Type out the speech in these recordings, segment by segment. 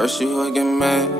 first you would get mad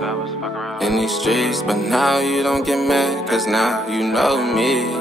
in these streets, but now you don't get mad, cause now you know me.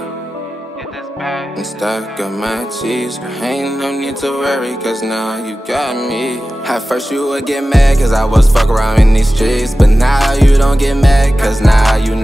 And stack up my cheese, ain't no need to worry, cause now you got me. At first you would get mad, cause I was fuck around in these streets, but now you don't get mad, cause now you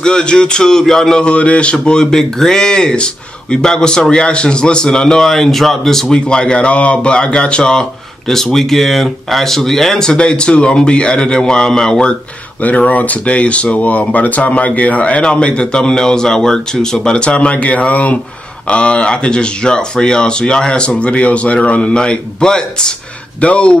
good, YouTube? Y'all know who it is. Your boy Big Grizz. We back with some reactions. Listen, I know I ain't dropped this week like at all, but I got y'all this weekend actually, and today too. I'm gonna be editing while I'm at work later on today. So um, by the time I get home, and I'll make the thumbnails at work too. So by the time I get home, uh, I could just drop for y'all. So y'all have some videos later on tonight. But Doe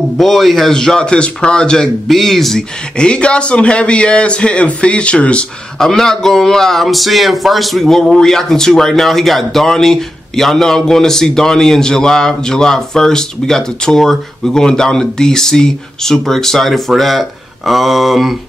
Boy has dropped his project Beezy. He got some heavy ass hitting features. I'm not gonna lie. I'm seeing first week what we're reacting to right now. He got Donnie. Y'all know I'm going to see Donnie in July, July 1st. We got the tour. We're going down to DC. Super excited for that. Um,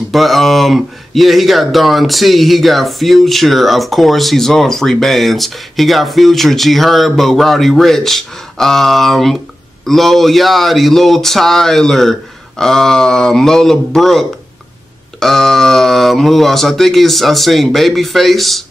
but um, yeah, he got Don T. He got Future. Of course, he's on Freebandz. He got Future, G Herbo, Roddy Ricch, um, Lil Yachty, Lil Tjay, um, Lola Brooke. Um, who else? I think he's I seen Babyface.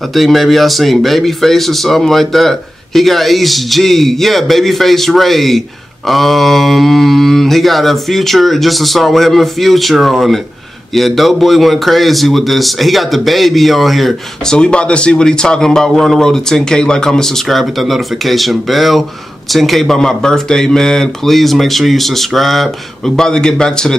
I think maybe I seen Babyface or something like that. He got EST Gee. Yeah, Babyface Ray. Um, he got a future, just a song with him a Future on it. Yeah, Doe Boy went crazy with this. He got the baby on here. So we about to see what he talking about. We're on the road to 10K. Like, comment, subscribe, hit that notification bell. 10K by my birthday, man. Please make sure you subscribe. We're about to get back to the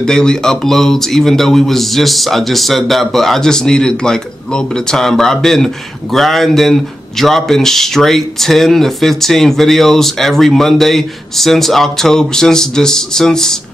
daily uploads, even though we was just, I just said that, but I just needed like a little bit of time, bro. I've been grinding, dropping straight 10 to 15 videos every Monday since October, since this, since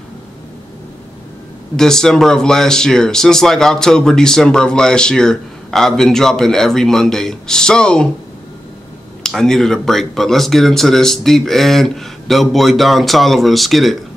December of last year. Since like October, December of last year, I've been dropping every Monday. So, I needed a break. But let's get into this deep end. Doe Boy Don Toliver, Let's get it.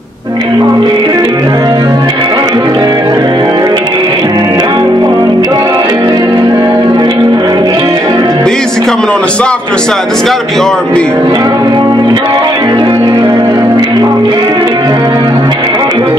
Coming on the softer side. This got to be R&B.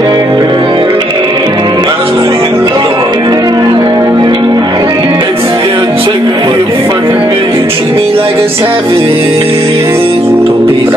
You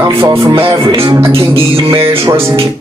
I'm far from average. I can't give you marriage horse and ki-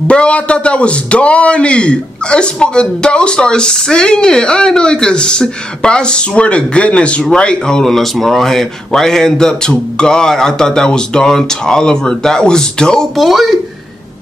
Bro, I thought that was Donnie. I spoke a dope started singing. I know he could sing. But I swear to goodness, right? Hold on, that's my wrong hand. Right hand up to God. I thought that was Don Toliver. That was dope, boy.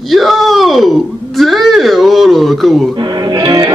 Yo, damn. Hold on, come on.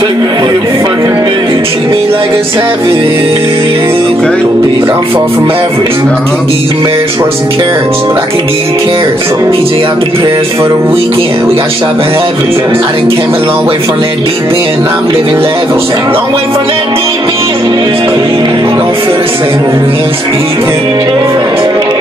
You treat me like a savage, Okay. but I'm far from average. I can give you marriage horse and carriage, but I can give you carrots. So PJ out to Paris for the weekend. We got shopping habits. I done came a long way from that deep end. I'm living lavish. Long way from that deep end. Don't feel the same when we ain't speaking.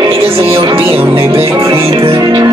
Niggas in your DM, they been creeping.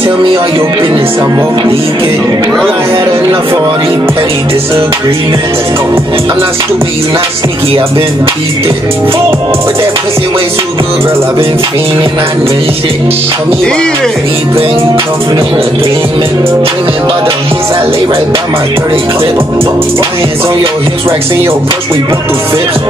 Tell me all your business, I won't leak it. Girl, I had enough of all these petty disagreements. Let's go. I'm not stupid, you not sneaky, I've been beat it. But that pussy way too good, girl, I've been fiending, I need it. Tell me why I'm it. sleeping, you comfort in a demon. Dreaming about the hits, I lay right by my 30 clip. My hands on your hips, racks in your purse, we both through flips.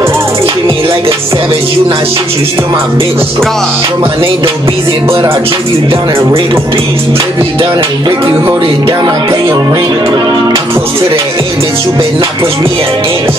Treat me like a savage, you not shit, you still my bitch. Girl, my name don't Beezy, but I drip you down and Rick. Drip you down and Rick, you hold it down, I pay your rent. I'm close to that end, bitch, you better not push me an inch.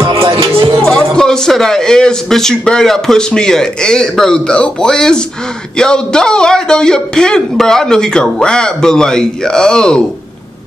My pockets I'm close to that edge, bitch. You better not push me a edge, bro. Doe Boy is, yo, dope. I know your pen, bro. I know he can rap, but like, yo,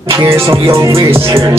Carrots on your wrist. Yeah.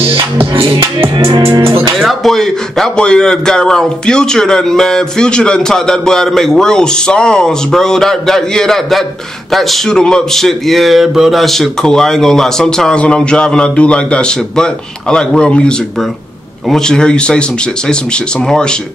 Hey, that boy, that boy done got around Future. Done man, Future done taught that boy how to make real songs, bro. That that yeah, that that that shoot 'em up shit. Yeah, bro, that shit cool. I ain't gonna lie. Sometimes when I'm driving, I do like that shit, but I like real music, bro. I want you to hear you say some shit, say some shit, some hard shit.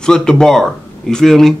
Flip the bar. You feel me?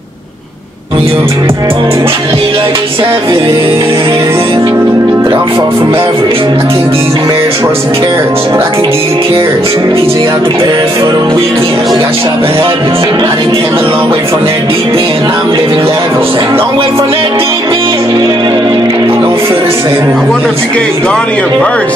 But I'm far from average. I can't give you marriage horse and carrots, but I can give you carrots. PJ out to Paris for the weekend. We got shopping habits. I done came a long way from that deep end. I'm living lavish. Long way from that deep end. I don't feel the same. I wonder if you gave Donnie a verse.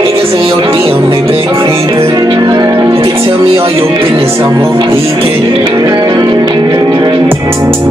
Niggas in your DM, they been creeping. You can tell me all your business, I won't leak it.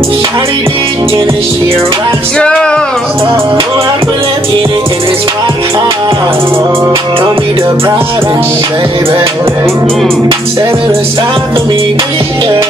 Shawty did in this year, right? Yeah. Don't be me, baby. It aside for me, yeah.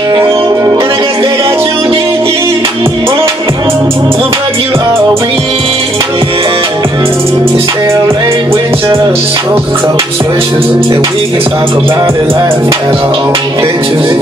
And I guess they got you deep. I'll fuck you all week, yeah. And stay up late with you, smoke a couple switches, and we can talk about it, laugh at our own pictures.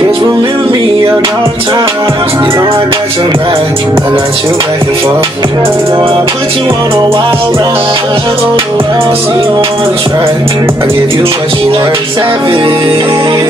Just remember me times. You know I got your back, I got you back and forth. You know I put you on a wild ride. I see you on the track. I give you what you want. Savage,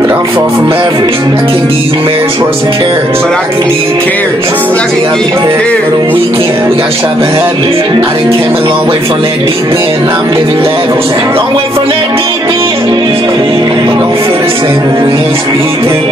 but I'm far from average. I can give you marriage horse and carrots, but I can give you carrots. I can give you carrots. For the weekend, we got shopping habits. I done came a long way from that deep end. I'm living lavish. Long way from that deep end. I when we ain't speaking.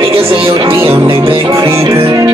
Niggas in your DM, they been creeping.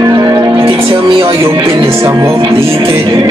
You can tell me all your business, I won't leak it.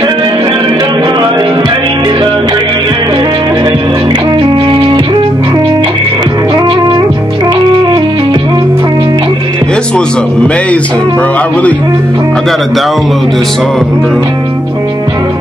This was amazing, bro. I really, I gotta download this song, bro.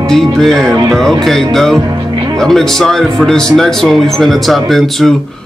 Deep in, bro. Okay, though. I'm excited for this next one we finna tap into.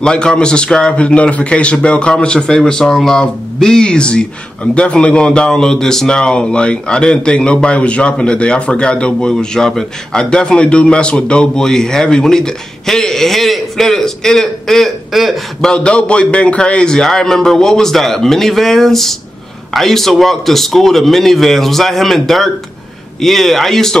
Like, comment, subscribe, hit the notification bell, comment your favorite song off Beezy. I'm definitely gonna download this now. Like, I didn't think nobody was dropping today. I forgot Doe Boy was dropping. I definitely do mess with Doe Boy heavy. We need to hit it, hit it, flip it, hit it, it, it. Bro, Doe Boy been crazy. I remember, what was that, minivans? I used to walk to school to minivans. Was that him and Durk? Yeah, I used to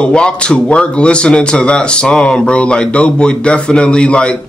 walk to work listening to that song, bro. Like Doe Boy definitely like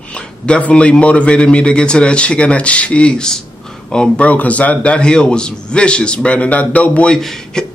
definitely motivated me to get to that chicken and cheese. Um, bro, cause that that hill was vicious, man, and that dope Doe Boy hit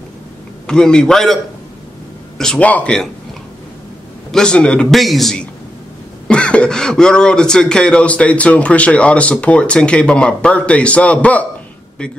with me right up, just walking, Listen to the Beezy. we on the road to 10K though. Stay tuned. Appreciate all the support. 10K by my birthday, sub up. Big.